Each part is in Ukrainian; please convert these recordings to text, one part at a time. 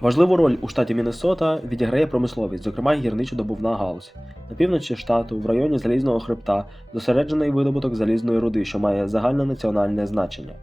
Важливу роль у штаті Міннесота відіграє промисловість, зокрема гірничо-добувна галузь. На півночі штату, в районі залізного хребта, зосереджений видобуток залізної руди, що має загальнонаціональне значення.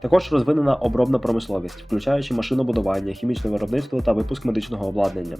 Також розвинена обробна промисловість, включаючи машинобудування, хімічне виробництво та випуск медичного обладнання.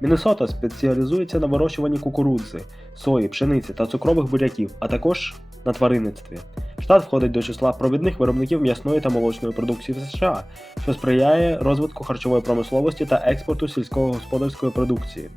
Міннесота спеціалізується на вирощуванні кукурудзи, сої, пшениці та цукрових буряків, а також на тваринництві. Штат входить до числа провідних виробників м'ясної та молочної продукції в США, що сприяє розвитку харчової промисловості та експорту сільськогосподарської продукції.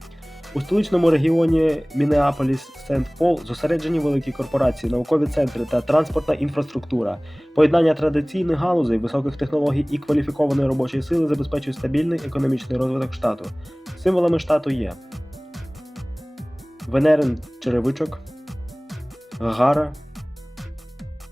У столичному регіоні Мінеаполіс Сент Пол зосереджені великі корпорації, наукові центри та транспортна інфраструктура. Поєднання традиційних галузей, високих технологій і кваліфікованої робочої сили забезпечує стабільний економічний розвиток штату. Символами штату є Венерин черевичок, Гагара,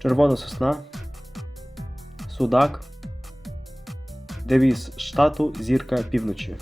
Червона сосна, Судак, девіз штату Зірка півночі.